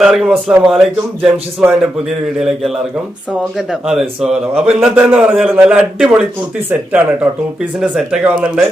എല്ലാവർക്കും അസ്സാം വലൈക്കും ജംഷിസ്മാന്റെ പുതിയൊരു വീഡിയോയിലേക്ക് എല്ലാവർക്കും സ്വാഗതം. അതെ സ്വാഗതം. അപ്പൊ ഇന്നത്തെ എന്ന് പറഞ്ഞാൽ നല്ല അടിപൊളി കുർത്തി സെറ്റ് ആണ് കേട്ടോ ടൂ പീസിന്റെ സെറ്റ് ഒക്കെ വന്നിട്ടുണ്ട്.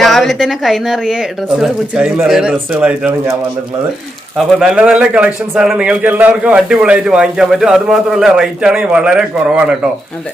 രാവിലെ തന്നെ കൈ നിറയെ ഡ്രസ്സുകൾ നിറയെ ഡ്രസ്സുകളായിട്ടാണ് ഞാൻ വന്നിട്ടുള്ളത്. അപ്പൊ നല്ല നല്ല കളക്ഷൻസ് ആണ്. നിങ്ങൾക്ക് എല്ലാവർക്കും അടിപൊളിയായിട്ട് വാങ്ങിക്കാൻ പറ്റും. അത് മാത്രമല്ല റേറ്റ് ആണെങ്കിൽ വളരെ കുറവാണ് കേട്ടോ.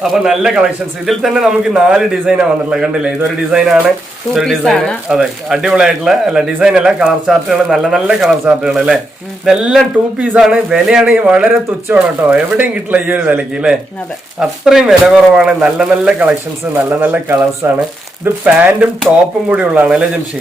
അപ്പൊ നല്ല കളക്ഷൻസ് ഇതിൽ തന്നെ നമുക്ക് നാല് ഡിസൈനാണ് വന്നിട്ടുള്ളത്. കണ്ടില്ലേ? ഇതൊരു ഡിസൈൻ ആണ്. ഇതൊരു ഡിസൈൻ അതെ അടിപൊളിയായിട്ടുള്ള അല്ല ഡിസൈൻ അല്ല കളർ ചാർട്ടുകൾ നല്ല നല്ല കളർ ചാർട്ടുകൾ അല്ലേ? ഇതെല്ലാം ടൂ പീസ് ആണ്. വിലയാണെങ്കിൽ വളരെ തുച്ഛമാണ് കേട്ടോ. എവിടെയും കിട്ടില്ല ഈ ഒരു വിലക്ക് അല്ലേ? അതെ. അത്രയും വില കുറവാണ്. നല്ല നല്ല കളക്ഷൻസ് നല്ല നല്ല കളേഴ്സ് ആണ്. ഇത് പാന്റും ടോപ്പും കൂടി ഉള്ളതാണ് അല്ലേ ജംഷി.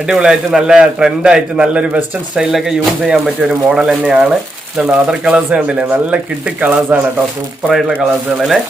അടിപൊളിയായിട്ട് നല്ല ട്രെൻഡായിട്ട് നല്ലൊരു വെസ്റ്റേൺ സ്റ്റൈലിലൊക്കെ യൂസ് ചെയ്യാൻ പറ്റിയ ഒരു മോഡൽ തന്നെയാണ്. ഇതുണ്ട് അതർ കളേഴ്സ് കണ്ടില്ലേ? നല്ല കിട്ടി കളേഴ്സ് ആണ് കേട്ടോ സൂപ്പർ ആയിട്ടുള്ള കളേഴ്സുകൾ അല്ലേ?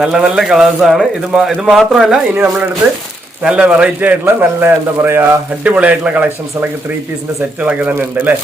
നല്ല നല്ല കളേഴ്സ് ആണ്. ഇത് ഇത് മാത്രമല്ല ഇനി നമ്മുടെ അടുത്ത് നല്ല വെറൈറ്റി ആയിട്ടുള്ള നല്ല എന്താ പറയാ അടിപൊളിയായിട്ടുള്ള കളക്ഷൻസുകളൊക്കെ ത്രീ പീസിന്റെ സെറ്റുകളൊക്കെ തന്നെ ഉണ്ട് അല്ലേ?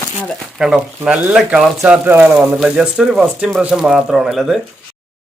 കണ്ടോ? നല്ല കളർ ചാർട്ടുകളാണ് വന്നിട്ടുള്ളത്. ജസ്റ്റ് ഒരു ഫസ്റ്റ് ഇംപ്രഷൻ മാത്രമാണ് അല്ലേ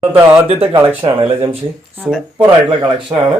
ഇന്നത്തെ ആദ്യത്തെ കളക്ഷൻ ആണ് അല്ലേ ജംഷി? സൂപ്പർ ആയിട്ടുള്ള കളക്ഷൻ ആണ്.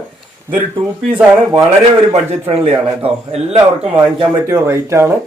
ഇതൊരു ടൂ പീസ് ആണ്. വളരെ ഒരു ബഡ്ജറ്റ് ഫ്രണ്ട്ലി ആണ് കേട്ടോ എല്ലാവർക്കും വാങ്ങിക്കാൻ പറ്റിയ റേറ്റ് ആണ്.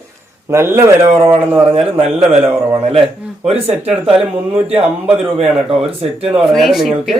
നല്ല വില കുറവാണെന്ന് പറഞ്ഞാൽ നല്ല വില കുറവാണ് അല്ലെ? ഒരു സെറ്റ് എടുത്താലും മുന്നൂറ്റി അമ്പത് രൂപയാണ് കേട്ടോ. ഒരു സെറ്റ് എന്ന് പറഞ്ഞാൽ നിങ്ങൾക്ക്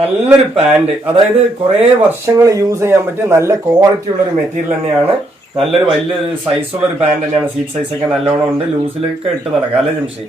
നല്ലൊരു പാന്റ് അതായത് കുറെ വർഷങ്ങൾ യൂസ് ചെയ്യാൻ പറ്റിയ നല്ല ക്വാളിറ്റി ഉള്ള ഒരു മെറ്റീരിയൽ തന്നെയാണ്. നല്ലൊരു വലിയ സൈസുള്ള ഒരു പാന്റ് തന്നെയാണ്. സീറ്റ് സൈസ് ഒക്കെ നല്ലോണം ഉണ്ട്. ലൂസിലൊക്കെ ഇട്ട് നടക്കാം അല്ലെ ജംഷി?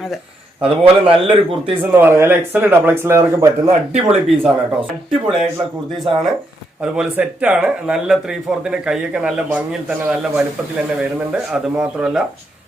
അതുപോലെ നല്ലൊരു കുർത്തീസ് എന്ന് പറഞ്ഞാൽ എക്സൽ ഡബിൾ എക്സൽ പറ്റുന്ന അടിപൊളി പീസ് ആണ് കേട്ടോ. അടിപൊളിയായിട്ടുള്ള കുർത്തീസ് ആണ്. അതുപോലെ സെറ്റാണ് നല്ല ത്രീ ഫോർത്തിന്റെ കൈയൊക്കെ നല്ല ഭംഗിയിൽ തന്നെ നല്ല വലുപ്പത്തിൽ തന്നെ വരുന്നുണ്ട്. അതുമാത്രമല്ല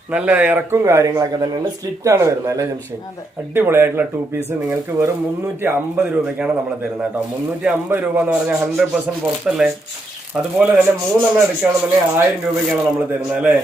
നല്ല ഇറക്കും കാര്യങ്ങളൊക്കെ തന്നെയാണ് സ്ലിറ്റ് ആണ് വരുന്നത് അല്ലേ ജംഷൻ? അടിപൊളിയായിട്ടുള്ള ടു പീസ് നിങ്ങൾക്ക് വെറും മുന്നൂറ്റി അമ്പത് രൂപയ്ക്കാണ് നമ്മൾ തരുന്നത് കേട്ടോ. മുന്നൂറ്റി അമ്പത് രൂപ എന്ന് പറഞ്ഞാൽ ഹൺഡ്രഡ് പെർസെന്റ് പുറത്തല്ലേ? അതുപോലെ തന്നെ മൂന്നെണ്ണം എടുക്കുകയാണെന്നുണ്ടെങ്കിൽ ആയിരം രൂപയ്ക്കാണ് നമ്മൾ തരുന്നത് അല്ലേ?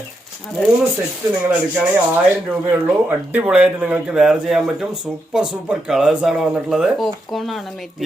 മൂന്ന് സെറ്റ് നിങ്ങൾ എടുക്കുകയാണെങ്കിൽ ആയിരം രൂപയുള്ളൂ. അടിപൊളിയായിട്ട് നിങ്ങൾക്ക് വേറെ ചെയ്യാൻ പറ്റും. സൂപ്പർ സൂപ്പർ കളേഴ്സ് ആണ് വന്നിട്ടുള്ളത്.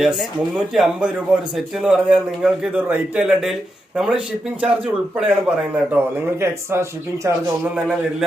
യെസ് മുന്നൂറ്റി അമ്പത് രൂപ ഒരു സെറ്റ് എന്ന് പറഞ്ഞാൽ നിങ്ങൾക്ക് ഇത് റേറ്റ് അല്ല. ഡെയിലി നമ്മൾ ഷിപ്പിംഗ് ചാർജ് ഉൾപ്പെടെയാണ് പറയുന്നത് കേട്ടോ. നിങ്ങൾക്ക് എക്സ്ട്രാ ഷിപ്പിംഗ് ചാർജ് ഒന്നും തന്നെ വരില്ല.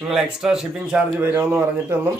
നിങ്ങൾ എക്സ്ട്രാ ഷിപ്പിംഗ് ചാർജ് വരുമെന്ന് പറഞ്ഞിട്ടൊന്നും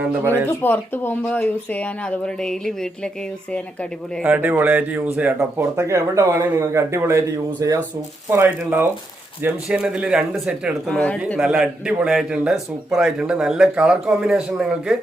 എന്താ പറയുക പുറത്ത് പോകുമ്പോ യൂസ് ചെയ്യാൻ അതുപോലെ ഡെയിലി വീട്ടിലൊക്കെ യൂസ് ചെയ്യാനൊക്കെ അടിപൊളിയായിട്ട് അടിപൊളിയായിട്ട് യൂസ് ചെയ്യാം കേട്ടോ. പുറത്തൊക്കെ എവിടെ വേണമെങ്കിൽ നിങ്ങൾക്ക് അടിപൊളിയായിട്ട് യൂസ് ചെയ്യാം. സൂപ്പർ ആയിട്ടുണ്ടാവും ജംഷൻ ഇതിൽ രണ്ട് സെറ്റ് എടുത്ത് നോക്കി. നല്ല അടിപൊളിയായിട്ടുണ്ട് സൂപ്പർ ആയിട്ടുണ്ട് നല്ല കളർ കോമ്പിനേഷൻ നിങ്ങൾക്ക്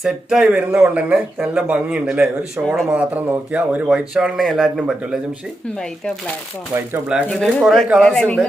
സെറ്റായി വരുന്നതുകൊണ്ട് തന്നെ നല്ല ഭംഗിയുണ്ട് അല്ലേ? ഒരു ഷോൾ മാത്രം നോക്കിയാ ഒരു വൈറ്റ് ഷോളിനെ എല്ലാറ്റിനും പറ്റുമല്ലേ ജംഷി? വൈറ്റോ ബ്ലാക്കോ വൈറ്റോ ബ്ലാക്ക് ഇതിൽ കുറെ കളേഴ്സ് ഉണ്ട്.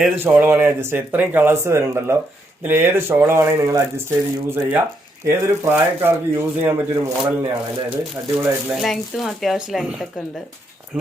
ഏത് ഷോൾ വേണമെങ്കിൽ അഡ്ജസ്റ്റ് ചെയ്യാം. ഇത്രയും കളേഴ്സ് വരുന്നുണ്ടല്ലോ. ഇതിൽ ഏത് ഷോൾ വേണമെങ്കിൽ നിങ്ങൾ അഡ്ജസ്റ്റ് ചെയ്ത് യൂസ് ചെയ്യാം. ഏതൊരു പ്രായക്കാർക്ക് യൂസ് ചെയ്യാൻ പറ്റിയൊരു മോഡൽ തന്നെയാണ് അല്ലേ ഇത്? അടിപൊളിയായിട്ടുള്ള ലെങ്ത്തും അത്യാവശ്യം ലെങ്ത് ഒക്കെ ഉണ്ട്.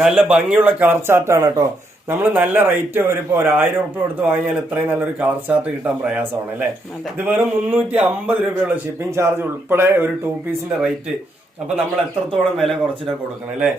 നല്ല ഭംഗിയുള്ള കളർ ചാർട്ടാണ് കേട്ടോ. നമ്മൾ നല്ല റേറ്റ് ഒരുപ്പോ ഒരായിരം ഉറുപ്പ്യ കൊടുത്ത് വാങ്ങിയാൽ ഇത്രയും നല്ലൊരു കളർ ചാർട്ട് കിട്ടാൻ പ്രയാസമാണ് അല്ലേ? ഇത് വെറും മുന്നൂറ്റി അമ്പത് രൂപയുള്ള ഷിപ്പിംഗ് ചാർജ് ഉൾപ്പെടെ ഒരു ടു പീസിന്റെ റേറ്റ് അപ്പൊ നമ്മൾ എത്രത്തോളം വില കുറച്ചിട്ട് കൊടുക്കണം അല്ലേ?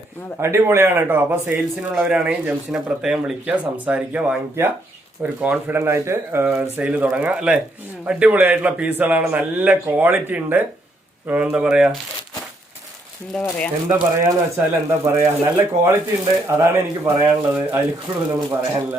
അടിപൊളിയാണ് കേട്ടോ. അപ്പൊ സെയിൽസിനുള്ളവരാണെങ്കിൽ ജംസിനെ പ്രത്യേകം വിളിക്കുക സംസാരിക്കുക വാങ്ങിക്കുക. ഒരു കോൺഫിഡന്റ് ആയിട്ട് സെയിൽ തുടങ്ങുക അല്ലേ? അടിപൊളിയായിട്ടുള്ള പീസുകളാണ് നല്ല ക്വാളിറ്റി ഉണ്ട്. എന്താ പറയാ? എന്താ പറയാ? എന്താ പറയാന്ന് വെച്ചാൽ എന്താ പറയാ? നല്ല ക്വാളിറ്റി ഉണ്ട്. അതാണ് എനിക്ക് പറയാനുള്ളത്. അതിൽ കൂടുതലൊന്നും പറയാനില്ല.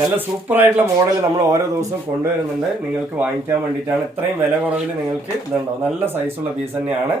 നല്ല സൂപ്പർ ആയിട്ടുള്ള മോഡൽ നമ്മൾ ഓരോ ദിവസവും കൊണ്ടുവരുന്നുണ്ട്. നിങ്ങൾക്ക് വാങ്ങിക്കാൻ വേണ്ടിയിട്ടാണ്. ഇത്രയും വില കുറവിൽ നിങ്ങൾക്ക് ഇതുണ്ടോ? നല്ല സൈസുള്ള പീസ് തന്നെയാണ്.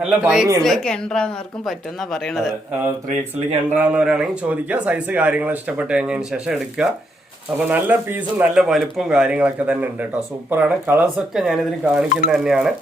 നല്ല ത്രീ എക്സിലേക്ക് എന്റർ ആവുന്നവരാണെങ്കിൽ ചോദിക്കുക. സൈസ് കാര്യങ്ങൾ ഇഷ്ടപ്പെട്ട് കഴിഞ്ഞതിന് ശേഷം എടുക്കുക. അപ്പൊ നല്ല പീസും നല്ല വലുപ്പവും കാര്യങ്ങളൊക്കെ തന്നെ ഉണ്ട് കേട്ടോ. സൂപ്പറാണ് കളേഴ്സ് ഒക്കെ ഞാനിതിൽ കാണിക്കുന്നത് തന്നെയാണ്.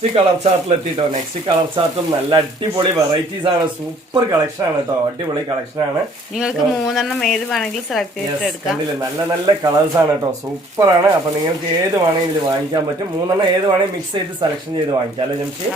നെക്സ്റ്റ് കളർ ചാർട്ടിൽ എത്തിട്ടോ? നെക്സ്റ്റ് കളർ ചാർട്ടും നല്ല അടിപൊളി വെറൈറ്റീസ് ആണ്. സൂപ്പർ കളക്ഷൻ ആണ് കേട്ടോ അടിപൊളി കളക്ഷൻ ആണ്. നിങ്ങൾക്ക് മൂന്നെണ്ണം ഏത് വേണമെങ്കിലും സെലക്ട് ചെയ്ത് എടുക്കാം. നല്ല നല്ല കളേഴ്സ് ആണ് കേട്ടോ സൂപ്പർ ആണ്. അപ്പൊ നിങ്ങൾക്ക് ഏത് വേണമെങ്കിലും വാങ്ങിക്കാൻ പറ്റും. മൂന്നെണ്ണം ഏത് വേണമെങ്കിൽ മിക്സ് ചെയ്ത് സെലക്ഷൻ ചെയ്ത് വാങ്ങിക്കാം. അല്ലെ ജംഷി?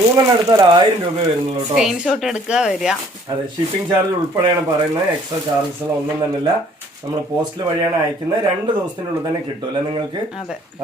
മൂന്നെണ്ണം എടുത്താൽ ഒരു ആയിരം രൂപ വരുന്നുള്ളൂ കേട്ടോ സ്ക്രീൻഷോട്ട് എടുക്കുക വരിക. അതെ ഷിപ്പിംഗ് ചാർജ് ഉൾപ്പെടെയാണ് പറയുന്നത്. എക്സ്ട്രാ ചാർജസ് ഒന്നും തന്നെ ഇല്ല നമ്മൾ പോസ്റ്റിൽ വഴിയാണ് അയക്കുന്നത്. രണ്ട് ദിവസത്തിനുള്ളിൽ തന്നെ കിട്ടും അല്ലെ നിങ്ങൾക്ക്?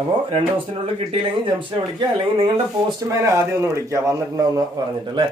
അപ്പോൾ രണ്ട് ദിവസത്തിനുള്ളിൽ കിട്ടിയില്ലെങ്കിൽ ജംസിനെ വിളിക്കുക. അല്ലെങ്കിൽ നിങ്ങളുടെ പോസ്റ്റ്മാനെ ആദ്യം ഒന്ന് വിളിക്കുക. വന്നിട്ടുണ്ടോ എന്ന് പറഞ്ഞിട്ടല്ലേ?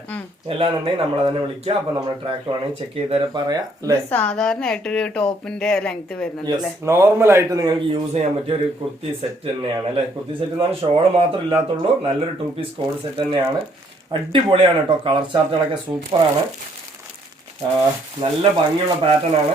എല്ലാം ഉണ്ടെങ്കിൽ നമ്മളെ തന്നെ വിളിക്കുക. അപ്പൊ നമ്മുടെ ട്രാക്ക് വേണമെങ്കിൽ ചെക്ക് ചെയ്ത് തരാൻ പറയാം അല്ലെ? സാധാരണയായിട്ടൊരു ടോപ്പിന്റെ ലെങ്ത് വരുന്നുണ്ട് നോർമൽ ആയിട്ട് നിങ്ങൾക്ക് യൂസ് ചെയ്യാൻ പറ്റിയ ഒരു കുർത്തി സെറ്റ് തന്നെയാണ് അല്ലെ? കുർത്തി സെറ്റ് എന്ന് പറഞ്ഞാൽ ഷോൾ മാത്രം ഇല്ലാത്തുള്ളൂ. നല്ലൊരു ടു പീസ് കോഡ് സെറ്റ് തന്നെയാണ്. അടിപൊളിയാണ് കേട്ടോ. കളർ ചാർട്ടുകളൊക്കെ സൂപ്പറാണ് നല്ല ഭംഗിയുള്ള പാറ്റേൺ ആണ്.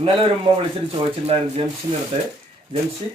ഇന്നലെ ഒരു ഉമ്മ വിളിച്ചിട്ട് ചോദിച്ചിട്ടുണ്ടായിരുന്നു ജംസിന്റെ അടുത്ത്. ജംഷി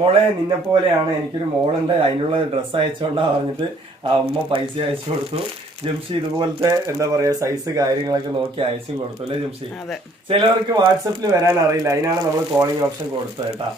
മോളെ നിന്നെ പോലെയാണ് എനിക്കൊരു മോളുണ്ട് അതിനുള്ള ഡ്രസ്സ് അയച്ചോണ്ടാ പറഞ്ഞിട്ട് ആ അമ്മ പൈസ അയച്ചു കൊടുത്തു. ജംഷി ഇതുപോലത്തെ എന്താ പറയാ സൈസ് കാര്യങ്ങളൊക്കെ നോക്കി അയച്ചും കൊടുത്തു അല്ലേ ജംഷി? അതെ. ചിലവർക്ക് വാട്സപ്പിൽ വരാൻ അറിയില്ല അതിനാണ് നമ്മൾ കോളിംഗ് ഓപ്ഷൻ കൊടുത്തത് കേട്ടാ.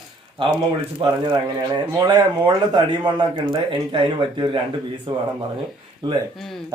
ആ അമ്മ വിളിച്ച് പറഞ്ഞത് അങ്ങനെയാണ്. മോളെ മോളുടെ തടിയും മണ്ണൊക്കെ ഉണ്ട് എനിക്ക് അതിന് പറ്റിയ ഒരു രണ്ട് പീസ് വേണം പറഞ്ഞു അല്ലേ?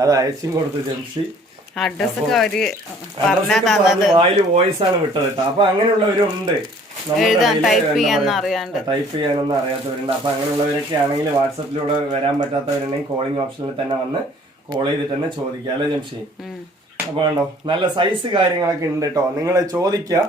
അത് അയച്ചും കൊടുത്തു ജംഷി. അഡ്രസ് ഒക്കെ അവർ പറഞ്ഞാ അഡ്രസ്സൊക്കെ പറഞ്ഞ് വോയിസ് ആണ് വിട്ടത് കേട്ടോ അപ്പൊ അങ്ങനെയുള്ളവരുണ്ട്. എഴുതാൻ ടൈപ്പ് ചെയ്യാന്ന് അറിയാണ്ട്. ടൈപ്പ് ചെയ്യാനൊന്നും അറിയാത്തവരുണ്ട്. അപ്പൊ അങ്ങനെയുള്ളവരൊക്കെ ആണെങ്കിൽ വാട്സപ്പിലൂടെ വരാൻ പറ്റാത്തവരുണ്ടെങ്കിൽ കോളിംഗ് ഓപ്ഷനിൽ തന്നെ വന്ന് കോൾ ചെയ്തിട്ട് തന്നെ ചോദിക്കുക. അല്ലേ ജംഷി. അപ്പൊ കണ്ടോ? നല്ല സൈസ് കാര്യങ്ങളൊക്കെ ഉണ്ട് കേട്ടോ നിങ്ങൾ ചോദിക്കുക.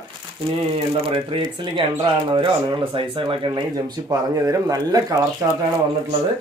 ഇനി എന്താ പറയാ ത്രീ എക്സിലേക്ക് എന്റർ ആകുന്നവരോ നിങ്ങളുടെ സൈസുകളൊക്കെ ഉണ്ടെങ്കിൽ ജംഷി പറഞ്ഞു തരും. നല്ല കളർ ചാർട്ടാണ് വന്നിട്ടുള്ളത്.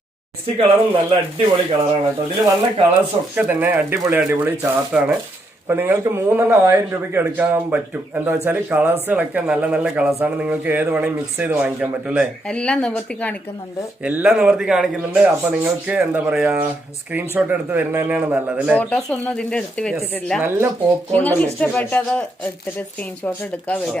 കളറും നല്ല അടിപൊളി കളറാണ് കേട്ടോ. ഇതിൽ വന്ന കളേഴ്സ് ഒക്കെ തന്നെ അടിപൊളി അടിപൊളി ചാർട്ടാണ്. ഇപ്പൊ നിങ്ങൾക്ക് മൂന്നെണ്ണം ആയിരം രൂപയ്ക്ക് എടുക്കാൻ പറ്റും. എന്താ വെച്ചാൽ കളേഴ്സുകളൊക്കെ നല്ല നല്ല കളേഴ്സാണ് നിങ്ങൾക്ക് ഏത് വേണമെങ്കിൽ മിക്സ് ചെയ്ത് വാങ്ങിക്കാൻ പറ്റും അല്ലേ? എല്ലാം നിവർത്തി കാണിക്കുന്നുണ്ട്. എല്ലാം നിവർത്തി കാണിക്കുന്നുണ്ട്. അപ്പൊ നിങ്ങൾക്ക് എന്താ പറയാ സ്ക്രീൻഷോട്ട് എടുത്ത് വരുന്ന തന്നെയാണ് നല്ലത് അല്ലേ? ഫോട്ടോസ് ഒന്നും ഇതിന്റെ എടുത്ത് വെച്ചിട്ടില്ല. നല്ല പോപ്കോൺ നിങ്ങൾക്ക് ഇഷ്ടപ്പെട്ടത് എടുത്തിട്ട് സ്ക്രീൻഷോട്ട് എടുക്കാൻ വരിക.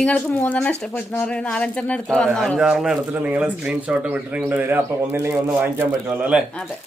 നിങ്ങൾക്ക് മൂന്നെണ്ണം ഇഷ്ടപ്പെട്ടെന്ന് പറഞ്ഞാൽ നാലഞ്ചെണ്ണം എടുത്ത് അഞ്ചാറെണ്ണം എടുത്തിട്ട് നിങ്ങൾ സ്ക്രീൻഷോട്ട് വിട്ടിട്ട് ഇങ്ങോട്ട് വരിക. അപ്പൊ ഒന്നില്ലെങ്കിൽ ഒന്ന് വാങ്ങിക്കാൻ പറ്റുമല്ലോ അല്ലേ?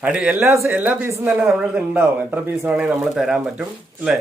അടി എല്ലാ എല്ലാ പീസും തന്നെ നമ്മുടെ അടുത്ത് ഉണ്ടാവും. എത്ര പീസ് വേണമെങ്കിൽ നമ്മൾ തരാൻ പറ്റും. അല്ലേ?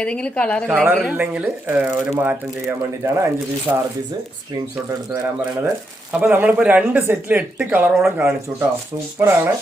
ഏതെങ്കിലും കളർ കളർ ഇല്ലെങ്കിൽ ഒരു മാറ്റം ചെയ്യാൻ വേണ്ടിയിട്ടാണ് അഞ്ച് പീസ് ആറ് പീസ് സ്ക്രീൻഷോട്ട് എടുത്ത് വരാൻ പറയണത്. അപ്പൊ നമ്മളിപ്പോ രണ്ട് സെറ്റിൽ എട്ട് കളറോളം കാണിച്ചു കേട്ടോ സൂപ്പറാണ്.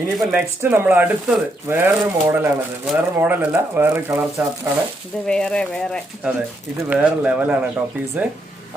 ഇനിയിപ്പോ നെക്സ്റ്റ് നമ്മൾ അടുത്തത് വേറൊരു മോഡലാണിത്. വേറൊരു മോഡലല്ല വേറൊരു കളർ ചാർട്ടാണ് ഇത് വേറെ വേറെ. അതെ ഇത് വേറെ ലെവലാണ് കേട്ടോ പീസ്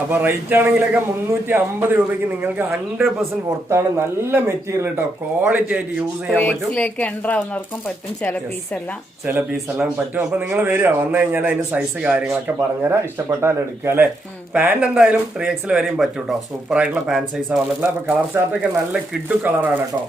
അപ്പൊ റേറ്റ് ആണെങ്കിലൊക്കെ മുന്നൂറ്റി അമ്പത് രൂപയ്ക്ക് നിങ്ങൾക്ക് ഹൺഡ്രഡ് പെർസെന്റ് പുറത്താണ് നല്ല മെറ്റീരിയൽ കേട്ടോ ക്വാളിറ്റി ആയിട്ട് യൂസ് ചെയ്യാൻ പറ്റും. എക്സിലേക്ക് എന്റർ ആവുന്നവർക്കും പറ്റും ചില പീസ് എല്ലാം. ചില പീസ് എല്ലാം പറ്റും. അപ്പൊ നിങ്ങൾ വരിക. വന്നു കഴിഞ്ഞാൽ അതിന്റെ സൈസ് കാര്യങ്ങളൊക്കെ പറഞ്ഞുതരാം. ഇഷ്ടപ്പെട്ടാൽ എടുക്കുക അല്ലെ? പാന്റ് എന്തായാലും ത്രീ എക്സിൽ വരെയും പറ്റും കേട്ടോ സൂപ്പർ ആയിട്ടുള്ള പാന്റ് സൈസാണ് വന്നിട്ടുള്ളത്. അപ്പൊ കളർ ചാർട്ടൊക്കെ നല്ല കിഡു കളറാണ് കേട്ടോ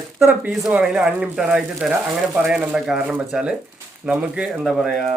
എത്ര പീസ് വേണമെങ്കിലും അൺലിമിറ്റഡ് ആയിട്ട് തരാം. അങ്ങനെ പറയാൻ എന്താ കാരണം വെച്ചാൽ നമുക്ക് എന്താ പറയാ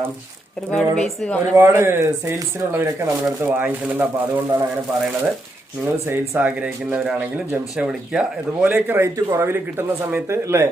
ഒരുപാട് സെയിൽസിനുള്ളവരൊക്കെ നമ്മുടെ അടുത്ത് വാങ്ങിക്കുന്നുണ്ട്. അപ്പൊ അതുകൊണ്ടാണ് അങ്ങനെ പറയണത് നിങ്ങൾ സെയിൽസ് ആഗ്രഹിക്കുന്നവരാണെങ്കിലും ജംഷൻ വിളിക്കുക. ഇതുപോലെയൊക്കെ റേറ്റ് കുറവിൽ കിട്ടുന്ന സമയത്ത് അല്ലേ?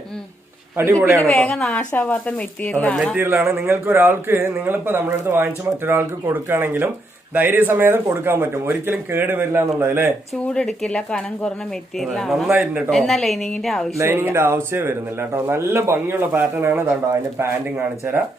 അടിപൊളിയാണ് കേട്ടോ. മെറ്റീരിയൽ ആണ് നിങ്ങൾക്ക് ഒരാൾക്ക് നിങ്ങളിപ്പോ നമ്മുടെ അടുത്ത് വാങ്ങിച്ച് മറ്റൊരാൾക്ക് കൊടുക്കുകയാണെങ്കിലും ധൈര്യസമേതം കൊടുക്കാൻ പറ്റും. ഒരിക്കലും കേട് വരില്ല എന്നുള്ളത് അല്ലേ? ചൂടെടുക്കില്ല കനം കുറഞ്ഞ മെറ്റീരിയൽ നന്നായിട്ടുണ്ട് കേട്ടോ. ലൈനിങ്ങിന്റെ ആവശ്യം ലൈനിങ്ങിന്റെ ആവശ്യമേ വരുന്നില്ല കേട്ടോ. നല്ല ഭംഗിയുള്ള പാറ്റേൺ ആണ് കണ്ടോ അതിന്റെ പാന്റും കാണിച്ചു തരാം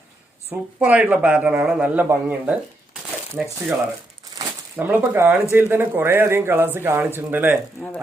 സൂപ്പർ ആയിട്ടുള്ള പാറ്റേൺ ആണ്. നല്ല ഭംഗിയുണ്ട്. നെക്സ്റ്റ് കളർ നമ്മളിപ്പോ കാണിച്ചതിൽ തന്നെ കുറേ അധികം കളേഴ്സ് കാണിച്ചിട്ടുണ്ട് അല്ലേ?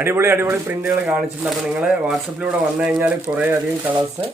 അടിപൊളി അടിപൊളി പ്രിന്റുകൾ കാണിച്ചിട്ടുണ്ട്. അപ്പൊ നിങ്ങൾ വാട്സപ്പിലൂടെ വന്നു കഴിഞ്ഞാൽ കുറേ അധികം കളേഴ്സ്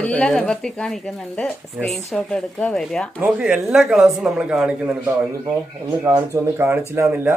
എല്ലാം നിവർത്തി കാണിക്കുന്നുണ്ട്. സ്ക്രീൻഷോട്ട് എടുക്കുക വരിക. നോക്ക് എല്ലാ കളേഴ്സും നമ്മൾ കാണിക്കുന്നുണ്ട് കേട്ടോ ഇന്നിപ്പോ ഒന്ന് കാണിച്ചു ഒന്ന് കാണിച്ചില്ല എന്നില്ല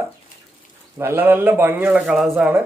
നല്ല നല്ല ഭംഗിയുള്ള കളേഴ്സ് ആണ്.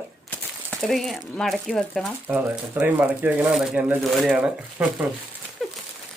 ഇത്രയും മടക്കി വെക്കണം. അതെ ഇത്രയും മടക്കി വെക്കണം. അതൊക്കെ എന്റെ ജോലിയാണ്.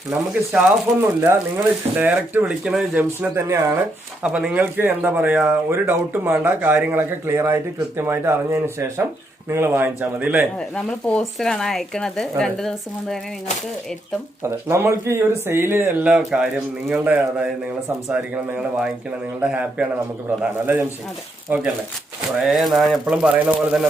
നമുക്ക് സ്റ്റാഫ് ഒന്നുമില്ല. നിങ്ങൾ ഡയറക്റ്റ് വിളിക്കുന്നത് ജെംസിനെ തന്നെയാണ്. അപ്പം നിങ്ങൾക്ക് എന്താ പറയുക ഒരു ഡൗട്ടും വേണ്ട. കാര്യങ്ങളൊക്കെ ക്ലിയർ ആയിട്ട് കൃത്യമായിട്ട് അറിഞ്ഞതിന് ശേഷം നിങ്ങൾ വാങ്ങിച്ചാൽ മതി അല്ലേ? നമ്മൾ പോസ്റ്റിലാണ് അയക്കുന്നത് രണ്ടു ദിവസം കൊണ്ട് തന്നെ നിങ്ങൾക്ക് എത്തും. അതെ. നമ്മൾക്ക് ഈ ഒരു സെയിൽ എല്ലാ കാര്യം നിങ്ങളുടെ അതായത് നിങ്ങൾ സംസാരിക്കണം നിങ്ങൾ വാങ്ങിക്കണം നിങ്ങളുടെ ഹാപ്പിയാണ് നമുക്ക് പ്രധാനം അല്ലേ ജംഷി ഓക്കെ അല്ലേ? കുറേ ഞാൻ എപ്പോഴും പറയുന്ന പോലെ തന്നെ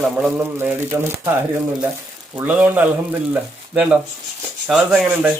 നമ്മളൊന്നും നേടിയിട്ടൊന്നും കാര്യമൊന്നുമില്ല. ഉള്ളതുകൊണ്ട് അലഹമില്ല ഇതേണ്ടോ? കളേഴ്സ് എങ്ങനെയുണ്ട്?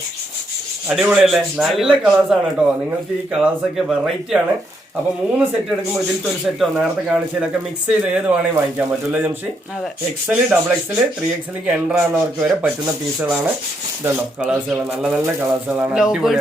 അടിപൊളിയല്ലേ? നല്ല കളേഴ്സ് ആണ് കേട്ടോ. നിങ്ങൾക്ക് ഈ കളേഴ്സ് ഒക്കെ വെറൈറ്റി ആണ്. അപ്പൊ മൂന്ന് സെറ്റ് എടുക്കുമ്പോൾ ഇതിലത്തെ ഒരു സെറ്റോ നേരത്തെ കാണിച്ചതിലൊക്കെ മിക്സ് ചെയ്ത് ഏത് വേണമെങ്കിൽ വാങ്ങിക്കാൻ പറ്റൂല്ലേ Jamshi? XL XL double XL three എക്സലിക്ക് എന്റർ ആണവർക്ക് വരെ പറ്റുന്ന പീസുകളാണ്. ഇതുണ്ടോ? കളേഴ്സുകൾ നല്ല നല്ല കളേഴ്സുകളാണ്. അടിപൊളി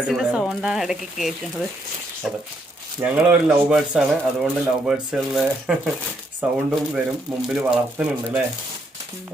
അതെ. ഞങ്ങൾ ഒരു ലവ് ബേർഡ്സ് ആണ്. അതുകൊണ്ട് ലവ് ബേർഡ്സുകളുടെ സൗണ്ടും വരും. മുമ്പിൽ വളർത്തുന്നുണ്ട് അല്ലേ?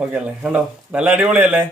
ഓക്കെ അല്ലേ? കണ്ടോ? നല്ല അടിപൊളിയല്ലേ?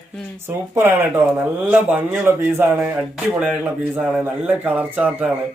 സൂപ്പർ ആണ് കേട്ടോ. നല്ല ഭംഗിയുള്ള പീസാണ്. അടിപൊളിയായിട്ടുള്ള പീസാണ്. നല്ല കളർ ചാർട്ടാണ്.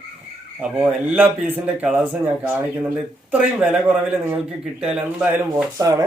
അപ്പോൾ എല്ലാ പീസിന്റെ കളേഴ്സും ഞാൻ കാണിക്കുന്നുണ്ട്. ഇത്രയും വില കുറവിൽ നിങ്ങൾക്ക് കിട്ടിയാൽ എന്തായാലും വർത്താണ്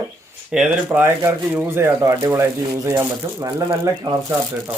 ഏതൊരു പ്രായക്കാർക്ക് യൂസ് ചെയ്യാം കേട്ടോ. അടിപൊളിയായിട്ട് യൂസ് ചെയ്യാൻ പറ്റും. നല്ല നല്ല കളർ ചാർട്ട് കേട്ടോ.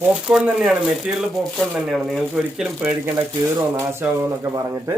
പോപ്കോൺ തന്നെയാണ്. മെറ്റീരിയൽ പോപ്കോൺ തന്നെയാണ്. നിങ്ങൾക്ക് ഒരിക്കലും പേടിക്കേണ്ട കീറോ നാശമോ എന്നൊക്കെ പറഞ്ഞിട്ട്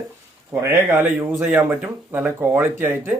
കുറേ കാലം യൂസ് ചെയ്യാൻ പറ്റും. നല്ല ക്വാളിറ്റി ആയിട്ട്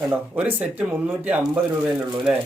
കണ്ടോ? ഒരു സെറ്റ് മുന്നൂറ്റി അമ്പത് രൂപയിലുള്ളൂ അല്ലേ?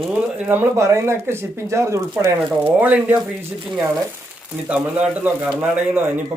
മൂന്ന് നമ്മൾ പറയുന്നൊക്കെ ഷിപ്പിംഗ് ചാർജ് ഉൾപ്പെടെയാണ് കേട്ടോ. ഓൾ ഇന്ത്യ ഫ്രീ ഷിപ്പിംഗ് ആണ്. ഇനി തമിഴ്നാട്ടിൽ നിന്നോ കർണാടകയിൽ നിന്നോ ഇനിയിപ്പോ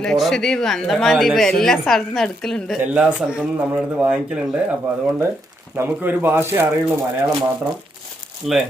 എല്ലാ സ്ഥലത്തും എടുക്കലുണ്ട് എല്ലാ സ്ഥലത്തുനിന്നും നമ്മുടെ അടുത്ത് വാങ്ങിക്കലുണ്ട്. അപ്പൊ അതുകൊണ്ട് നമുക്ക് ഒരു ഭാഷ അറിയുള്ളൂ മലയാളം മാത്രം അല്ലേ?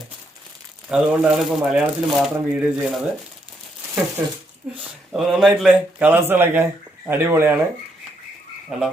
അതുകൊണ്ടാണ് ഇപ്പൊ മലയാളത്തിൽ മാത്രം വീഡിയോ ചെയ്യണത് അപ്പൊ നന്നായിട്ടില്ലേ? കളേഴ്സുകളൊക്കെ അടിപൊളിയാണ്. കണ്ടോ?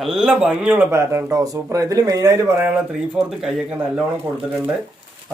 നല്ല ഭംഗിയുള്ള പാറ്റേൺ കേട്ടോ സൂപ്പർ ഇതിൽ മെയിനായിട്ട് പറയാനുള്ള ത്രീ ഫോർത്ത് കൈയൊക്കെ നല്ലോണം കൊടുത്തിട്ടുണ്ട്.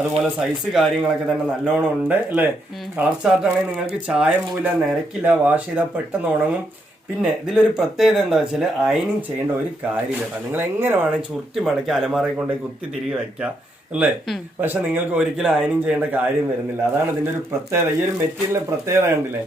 അതുപോലെ സൈസ് കാര്യങ്ങളൊക്കെ തന്നെ നല്ലോണം ഉണ്ട് അല്ലേ? കളർ ചാർട്ട് ആണെങ്കിൽ നിങ്ങൾക്ക് ചായം പോവില്ല നിരക്കില്ല വാഷ് ചെയ്താൽ പെട്ടെന്ന് ഉണങ്ങും. പിന്നെ ഇതിലൊരു പ്രത്യേകത എന്താ വെച്ചാൽ അയനിങ് ചെയ്യേണ്ട ഒരു കാര്യം കേട്ടോ നിങ്ങൾ എങ്ങനെ വേണമെങ്കിൽ ചുരുട്ടി മടക്കി അലമാറയിൽ കൊണ്ടേ കുത്തി തിരികെ വെക്കാം അല്ലേ? പക്ഷെ നിങ്ങൾക്ക് ഒരിക്കലും അയനിങ് ചെയ്യേണ്ട കാര്യം വരുന്നില്ല. അതാണ് ഇതിന്റെ ഒരു പ്രത്യേകത. ഈ ഒരു മെറ്റീരിയലിന്റെ പ്രത്യേകത കണ്ടില്ലേ?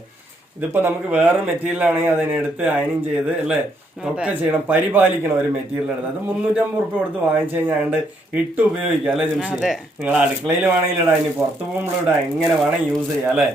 ഇതിപ്പോ നമുക്ക് വേറെ മെറ്റീരിയൽ ആണെങ്കിൽ അതിനെ എടുത്ത് അയനിങ് ചെയ്ത് അല്ലേ? ഒക്കെ ചെയ്യണം. പരിപാലിക്കണം ഒരു മെറ്റീരിയൽ എടുത്ത്. അത് മുന്നൂറ്റമ്പത് റുപ്യ കൊടുത്ത് വാങ്ങിച്ചു കഴിഞ്ഞാൽ അതിന്റെ ഇട്ട് ഉപയോഗിക്കാം അല്ലെ ജംഷി നിങ്ങൾ അടുക്കളയിൽ വേണമെങ്കിൽ ഇടാം ഇനി പുറത്ത് പോകുമ്പോൾ ഇടാം എങ്ങനെ വേണമെങ്കിൽ യൂസ് ചെയ്യാം അല്ലേ?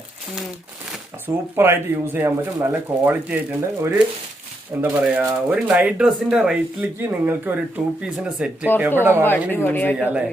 സൂപ്പർ ആയിട്ട് യൂസ് ചെയ്യാൻ പറ്റും. നല്ല ക്വാളിറ്റി ആയിട്ടുണ്ട്. ഒരു എന്താ പറയാ ഒരു നൈറ്റ് ഡ്രസ്സിന്റെ റേറ്റിലേക്ക് നിങ്ങൾക്ക് ഒരു ടൂ പീസിന്റെ സെറ്റ് എവിടെ വേണമെങ്കിലും യൂസ് ചെയ്യാം അല്ലെ?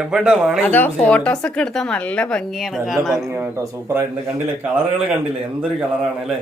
എവിടെ വേണമെങ്കിലും ഫോട്ടോസ് ഒക്കെ എടുത്താൽ നല്ല ഭംഗിയാണ് നല്ല ഭംഗിയാണ് കേട്ടോ. സൂപ്പർ ആയിട്ടുണ്ട്. കണ്ടില്ലേ? കളറുകൾ കണ്ടില്ലേ? എന്തൊരു കളറാണ് അല്ലെ?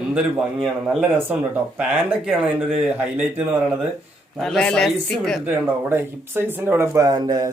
എന്തൊരു ഭംഗിയാണ്. നല്ല രസമുണ്ട് കേട്ടോ. പാന്റ് ഒക്കെയാണ് അതിന്റെ ഒരു ഹൈലൈറ്റ് എന്ന് പറയണത്. നല്ല സൈസ് വിട്ടിട്ട് അവിടെ ഹിപ് ഹിപ്പ് സൈസിന്റെ ഇവിടെ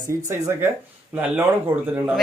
സീറ്റ് സൈസ് ഒക്കെ നല്ലോണം കൊടുത്തിട്ടുണ്ട്.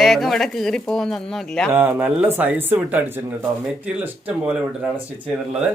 നല്ല സൈസ് വിട്ട് അടിച്ചിട്ടുണ്ട് കേട്ടോ. മെറ്റീരിയൽ ഇഷ്ടം പോലെ വിട്ടിട്ടാണ് സ്റ്റിച്ച് ചെയ്തിട്ടുള്ളത്.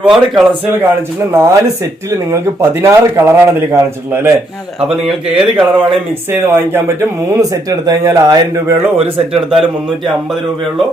ഒരുപാട് കളേഴ്സുകൾ കാണിച്ചിട്ടുണ്ട്. നാല് സെറ്റിൽ നിങ്ങൾക്ക് പതിനാറ് കളറാണ് ഇതിൽ കാണിച്ചിട്ടുള്ളത് അല്ലെ? അപ്പൊ നിങ്ങൾക്ക് ഏത് കളർ വേണമെങ്കിൽ മിക്സ് ചെയ്ത് വാങ്ങിക്കാൻ പറ്റും. മൂന്ന് സെറ്റ് എടുത്തു കഴിഞ്ഞാൽ ആയിരം രൂപയുള്ളൂ. ഒരു സെറ്റ് എടുത്താൽ മുന്നൂറ്റി അമ്പത് രൂപയുള്ളൂ.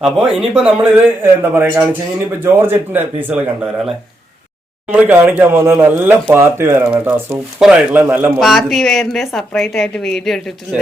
അപ്പൊ ഇനിയിപ്പോ നമ്മളിത് എന്താ പറയാ കാണിച്ചത്? ഇനിയിപ്പോ ജോർജറ്റിന്റെ പീസുകൾ കണ്ടുവരാം അല്ലെ? നമ്മൾ കാണിക്കാൻ പോകുന്ന നല്ല പാർട്ടി വെയറാണ് കേട്ടോ. സൂപ്പർ ആയിട്ടുള്ള നല്ല പാർട്ടി വെയറിന്റെ സെപ്പറേറ്റ് ആയിട്ട് വീഡിയോ ഇട്ടിട്ടുണ്ട്.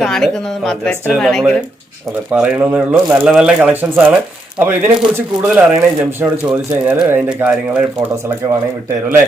കാണിക്കുന്നത് മാത്രം എത്ര വേണമെങ്കിലും. അതെ പറയണമെന്നേ ഉള്ളൂ. നല്ല നല്ല കളക്ഷൻസ് ആണ്. അപ്പൊ ഇതിനെ കുറിച്ച് കൂടുതൽ അറിയണേ ജംഷനോട് ചോദിച്ചു കഴിഞ്ഞാൽ അതിന്റെ കാര്യങ്ങൾ ഫോട്ടോസിലൊക്കെ വേണമെങ്കിൽ വിട്ടുതരും അല്ലേ?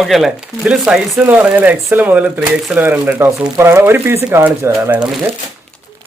ഓക്കെ അല്ലേ? ഇതിൽ സൈസ് എന്ന് പറഞ്ഞാൽ എക്സൽ മുതൽ ത്രീ എക്സൽ വരെ ഉണ്ട് കേട്ടോ. സൂപ്പർ ആണ്. ഒരു പീസ് കാണിച്ചു തരാം അല്ലേ? നമുക്ക്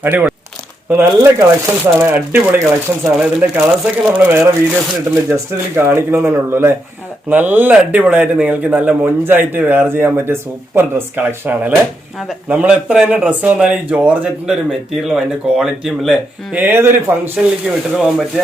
അടിപൊളി അപ്പൊ നല്ല കളക്ഷൻസ് ആണ് അടിപൊളി കളക്ഷൻസ് ആണ്. ഇതിന്റെ കളേഴ്സ് ഒക്കെ നമ്മൾ വേറെ വീഡിയോസിൽ ഇട്ടുണ്ട് ജസ്റ്റ് ഇതിൽ കാണിക്കണമെന്നേ ഉള്ളൂ അല്ലെ? നല്ല അടിപൊളിയായിട്ട് നിങ്ങൾക്ക് നല്ല മൊഞ്ചായിട്ട് വെയർ ചെയ്യാൻ പറ്റിയ സൂപ്പർ ഡ്രസ് കളക്ഷൻ ആണ് അല്ലെ? നമ്മൾ എത്ര തന്നെ ഡ്രസ്സ് വന്നാലും ഈ ജോർജറ്റിന്റെ ഒരു മെറ്റീരിയലും അതിന്റെ ക്വാളിറ്റിയും അല്ലേ? ഏതൊരു ഫംഗ്ഷനിലേക്ക് വിട്ടിട്ട് പോകാൻ പറ്റിയ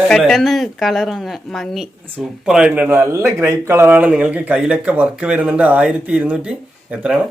കളർ മങ്ങി. സൂപ്പർ ആയിട്ടുണ്ട്. നല്ല ഗ്രേപ്പ് കളറാണ് നിങ്ങൾക്ക് കയ്യിലൊക്കെ വർക്ക് വരുന്നുണ്ട്. ആയിരത്തി ഇരുന്നൂറ്റി എത്രയാണ്?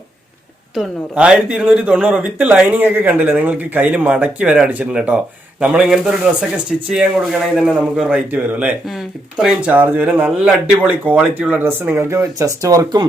ആയിരത്തി ഇരുന്നൂറ്റി തൊണ്ണൂറ് വിത്ത് ലൈനിങ് ഒക്കെ കണ്ടില്ലേ? നിങ്ങൾക്ക് കയ്യിൽ മടക്കി വരെ അടിച്ചിട്ടുണ്ട് കേട്ടോ. നമ്മൾ ഇങ്ങനത്തെ ഒരു ഡ്രസ്സൊക്കെ സ്റ്റിച്ച് ചെയ്യാൻ കൊടുക്കണമെങ്കിൽ തന്നെ നമുക്ക് ഒരു റേറ്റ് വരും അല്ലെ? ഇത്രയും ചാർജ് വരും. നല്ല അടിപൊളി ക്വാളിറ്റി ഉള്ള ഡ്രസ്സ് നിങ്ങൾക്ക് ചെസ്റ്റ് വർക്കും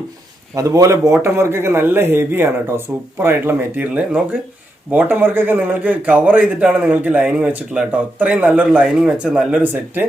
അതുപോലെ ബോട്ടം വർക്കൊക്കെ നല്ല ഹെവിയാണ് കേട്ടോ. സൂപ്പർ ആയിട്ടുള്ള മെറ്റീരിയൽ നോക്ക് ബോട്ടം വർക്കൊക്കെ നിങ്ങൾക്ക് കവർ ചെയ്തിട്ടാണ് നിങ്ങൾക്ക് ലൈനിങ് വെച്ചിട്ടുള്ളത് കേട്ടോ. ഇത്രയും നല്ലൊരു ലൈനിങ് വെച്ച നല്ലൊരു സെറ്റ്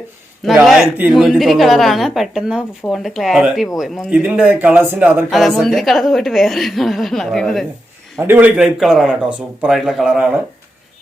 മുന്തിരി കളറാണ്. പെട്ടെന്ന് ഫോണിന്റെ ക്ലാരിറ്റി പോയി. ഇതിന്റെ കളേഴ്സിന്റെ അതർ അതെ കളേഴ്സ് മുന്തിരി കളർ പോയിട്ട് വേറെ കളറാണ് അടിപൊളി ഗ്രേപ്പ് കളറാണ് കേട്ടോ. സൂപ്പർ ആയിട്ടുള്ള കളറാണ്.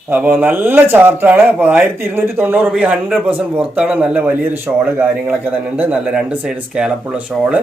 അപ്പോൾ നല്ല ചാർട്ടാണ് അപ്പോൾ ആയിരത്തി ഇരുന്നൂറ്റി തൊണ്ണൂറ് രൂപ ഹൺഡ്രഡ് പെർസെന്റ് പുറത്താണ് നല്ല വലിയൊരു ഷോൾ കാര്യങ്ങളൊക്കെ തന്നെ ഉണ്ട്. നല്ല രണ്ട് സൈഡ് സ്കാലപ്പുള്ള ഷോൾ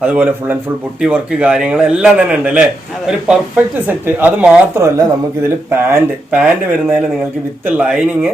അതുപോലെ full and full putty work കാര്യങ്ങൾ എല്ലാം തന്നെ ഉണ്ട് അല്ലേ? ഒരു പെർഫെക്റ്റ് സെറ്റ് അത് മാത്രമല്ല നമുക്കിതിൽ പാന്റ് പാന്റ് വരുന്നതിൽ നിങ്ങൾക്ക് വിത്ത് ലൈനിങ്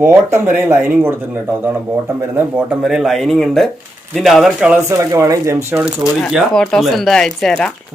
ബോട്ടം വരെ ലൈനിങ് കൊടുത്തിട്ടുണ്ട് കേട്ടോ. അതാണ് ബോട്ടം വരുന്നത്. ബോട്ടം വരെ ലൈനിങ് ഉണ്ട്. ഇതിന്റെ അതർ കളേഴ്സുകളൊക്കെ വേണമെങ്കിൽ ജംഷനോട് ചോദിക്കുക ഫോട്ടോസ്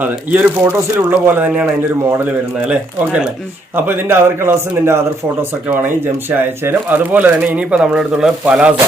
അതെ ഈ ഒരു ഫോട്ടോസിൽ ഉള്ള പോലെ തന്നെയാണ് അതിന്റെ ഒരു മോഡൽ വരുന്നത് അല്ലേ? ഓക്കെ അല്ലേ? അപ്പൊ ഇതിന്റെ അതർ കളേഴ്സ് ഇതിന്റെ അതർ ഫോട്ടോസ് ഒക്കെ വേണമെങ്കിൽ ജംഷ അയച്ചുതരും അതുപോലെ തന്നെ ഇനിയിപ്പോ നമ്മുടെ അടുത്തുള്ള പലാസ.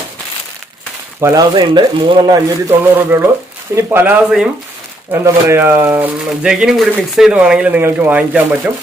പലാസ ഉണ്ട്. മൂന്നെണ്ണം അഞ്ഞൂറ്റി തൊണ്ണൂറ് രൂപയുള്ളൂ ഇനി പലാസയും എന്താ പറയാ ജഗിനും കൂടി മിക്സ് ചെയ്ത് വേണമെങ്കിൽ നിങ്ങൾക്ക് വാങ്ങിക്കാൻ പറ്റും.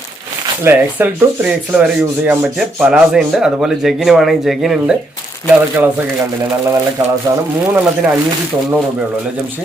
അല്ലേ? എക്സൽ ടു ത്രീ എക്സൽ വരെ യൂസ് ചെയ്യാൻ പറ്റിയ പലാസ ഉണ്ട്. അതുപോലെ ജഗിന് വേണമെങ്കിൽ ജഗിൻ ഉണ്ട്. പിന്നെ അതർ കളേഴ്സ് ഒക്കെ കണ്ടില്ലേ? നല്ല നല്ല കളേഴ്സാണ് മൂന്നെണ്ണത്തിന് അഞ്ഞൂറ്റി തൊണ്ണൂറ് രൂപയുള്ളൂ അല്ലേ ജംഷി?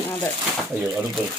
അയ്യോ അത് പോയി.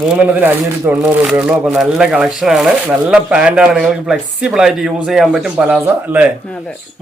മൂന്നെണ്ണത്തിന് അഞ്ഞൂറ്റി തൊണ്ണൂറ് രൂപയുള്ളൂ അപ്പൊ നല്ല കളക്ഷനാണ് നല്ല പാന്റാണ് നിങ്ങൾക്ക് ഫ്ലെക്സിബിൾ ആയിട്ട് യൂസ് ചെയ്യാൻ പറ്റും പലാസ അല്ലേ?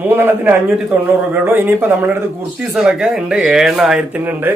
മൂന്നെണ്ണത്തിന് അഞ്ഞൂറ്റി തൊണ്ണൂറ് രൂപയുള്ളൂ ഇനിയിപ്പോ നമ്മുടെ അടുത്ത് കുർത്തീസുകളൊക്കെ ഉണ്ട്. ഏഴെണ്ണായിരത്തിനുണ്ട്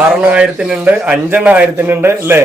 ആറെണ്ണായിരത്തിനുണ്ട് അഞ്ചെണ്ണായിരത്തിനുണ്ട് അല്ലേ?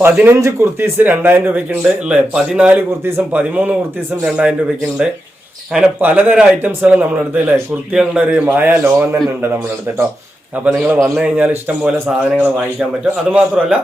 പതിനഞ്ച് കുർത്തീസ് രണ്ടായിരം രൂപയ്ക്കുണ്ട് അല്ലേ? പതിനാല് കുർത്തീസും പതിമൂന്ന് കുർത്തീസും രണ്ടായിരം രൂപയ്ക്കുണ്ട്. അങ്ങനെ പലതരം ഐറ്റംസുകൾ നമ്മുടെ അടുത്ത് അല്ലേ? കുർത്തികളുടെ ഒരു മായ ലോകം തന്നെ ഉണ്ട് നമ്മുടെ അടുത്ത് കേട്ടോ. അപ്പൊ നിങ്ങൾ വന്നു കഴിഞ്ഞാൽ ഇഷ്ടം പോലെ സാധനങ്ങൾ വാങ്ങിക്കാൻ പറ്റും. അതുമാത്രമല്ല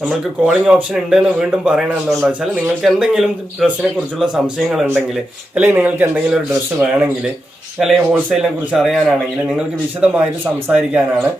നമ്മൾക്ക് കോളിംഗ് ഓപ്ഷൻ ഉണ്ട് എന്ന് വീണ്ടും പറയണത് എന്തുകൊണ്ടാ വെച്ചാൽ നിങ്ങൾക്ക് എന്തെങ്കിലും ഡ്രസ്സിനെ കുറിച്ചുള്ള സംശയങ്ങൾ ഉണ്ടെങ്കിൽ അല്ലെങ്കിൽ നിങ്ങൾക്ക് എന്തെങ്കിലും ഒരു ഡ്രസ്സ് വേണമെങ്കിൽ അല്ലെങ്കിൽ ഹോൾസെയിലിനെ കുറിച്ച് അറിയാനാണെങ്കിൽ നിങ്ങൾക്ക് വിശദമായിട്ട് സംസാരിക്കാനാണ്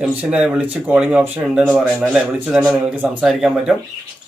ജംഷന്റെ വിളിച്ച് കോളിംഗ് ഓപ്ഷൻ ഉണ്ടെന്ന് പറയുന്നത് അല്ലേ? വിളിച്ച് തന്നെ നിങ്ങൾക്ക് സംസാരിക്കാൻ പറ്റും.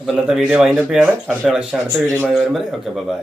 അപ്പോൾ ഇന്നത്തെ വീഡിയോ വൈൻഡപ്പ് ചെയ്യാണ്. അടുത്ത കളക്ഷൻ അടുത്ത വീഡിയോ വരുമ്പോൾ ഓക്കെ ബൈ